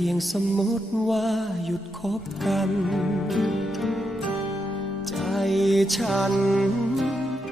พียงสมมติว่าหยุดคบกัน ใจฉัน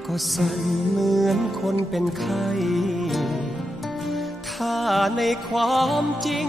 ก็สั่นเหมือนคนเป็นไข้ถ้าในความจริง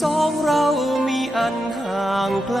สองเรามีอันห่างไกล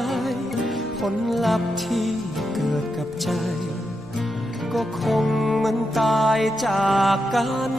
ผลลัพธ์ที่เกิดกับใจ ก็คงเหมือนตายจากกัน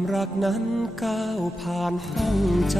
ความรักนั้นก้าวผ่านห้องใจ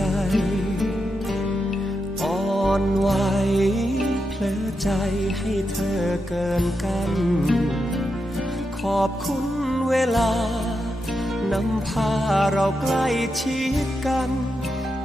อ่อนไหวเพลอใจให้เธอเกินกัน ขอบคุณเวลานำพาเราใกล้ชิดกัน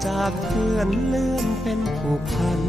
จากเพื่อนเลื่อนเป็นผูกพัน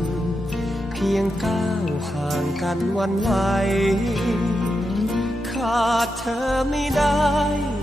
เพียงก้าวห่างกันวันไหวขาดเธอไม่ได้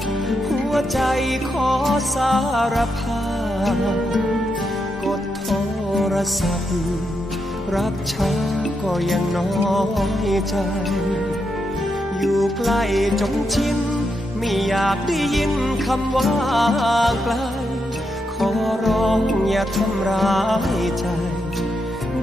ใจขอสารภาพกดโทรศัพท์ รับช้าก็ยังน้อยใจ อยู่ใกล้จงชินไม่อยากได้ยินคำว่าไกล ขอร้องอย่าทำร้ายใจ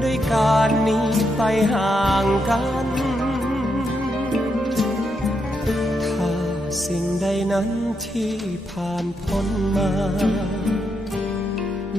ด้วยการหนี้ไปห่างกัน สิ่งใดนั้นที่ผ่านพ้นมา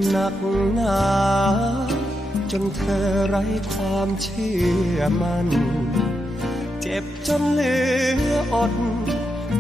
หนักหนาจนเธอไร้ความเชื่อมัน่นเจ็บจนเหลืออด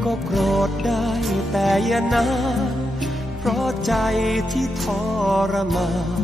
ก็โกรธได้แต่อย่านาเพราะใจที่ทรมาน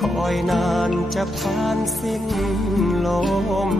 คอยนานจะผ่านสิ้นลม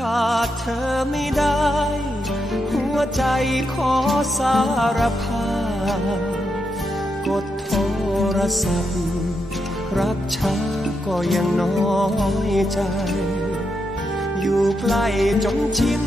ขาดเธอไม่ได้ หัวใจขอสารภาพกดโทรศัพท์ รับช้าก็ยังน้อยใจ อยู่ใกล้จนชิน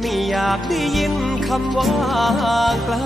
ไม่อยากได้ยินคำว่าไกล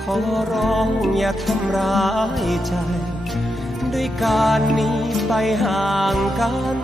ขอร้องอย่าทำร้ายใจ ด้วยการหนี้ไปห่างกัน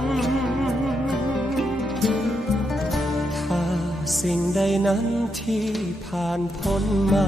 สิ่งใดนั้นที่ผ่านพ้นมา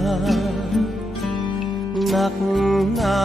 หนักหนา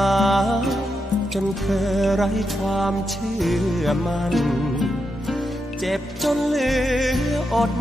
จนเธอไร้ความเชื่อมัน เจ็บจนเหลืออด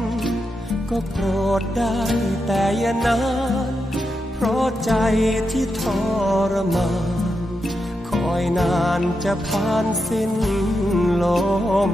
ก็โกรธได้แต่อย่านาน เพราะใจที่ทรมาน คอยนานจะผ่านสิ้นลม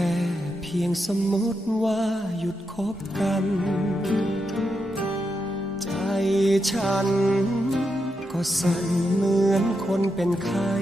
ค่เพียงสมมติว่าหยุดคบกัน ใจฉันก็สั่นเหมือนคนเป็นไข้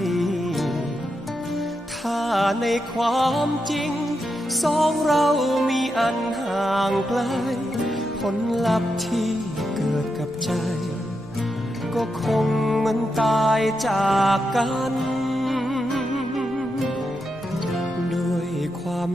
ถ้าในความจริง สองเรามีอันห่างไกล ผลลัพธ์ที่เกิดกับใจ ก็คงเหมือนตายจากกัน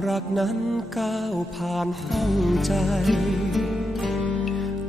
รักนั้นก้าวผ่านห้องใจ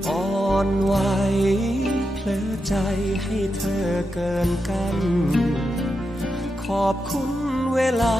อ่อนไหวเพลอใจให้เธอเกินกัน ขอบคุณเวลา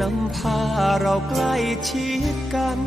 นำพาเราใกล้ชิดกัน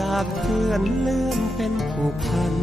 จากเพื่อนเลื่อนเป็นผูกพัน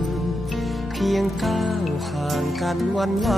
เพียงก้าวห่างกันวันไหว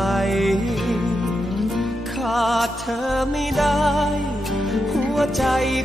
ขาดเธอไม่ได้ วใจ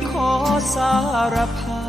ขอสารภา